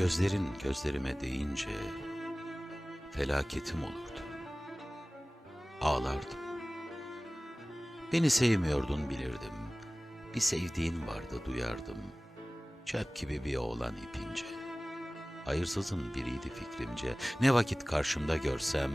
Gözlerin gözlerime değince felaketim olurdu. Ağlardım. Beni sevmiyordun bilirdim. Bir sevdiğin vardı duyardım. Çöp gibi bir oğlan ipince. Hayırsızın biriydi fikrimce. Ne vakit karşımda görsem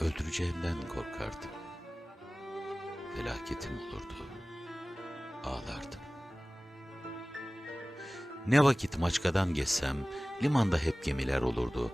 öldüreceğimden korkardım. Felaketim olurdu. Ağlardım. Ne vakit Maçka'dan geçsem limanda hep gemiler olurdu.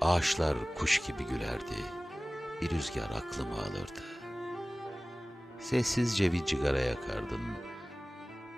Ağaçlar kuş gibi gülerdi. Bir rüzgar aklımı alırdı. Sessizce bir cigara yakardın.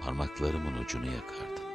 Parmaklarımın ucunu yakardın.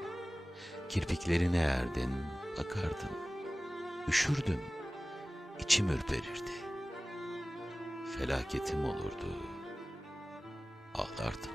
Kirpiklerine erdin, bakardın. Üşürdüm, içim ürperirdi. Felaketim olurdu, ağlardım.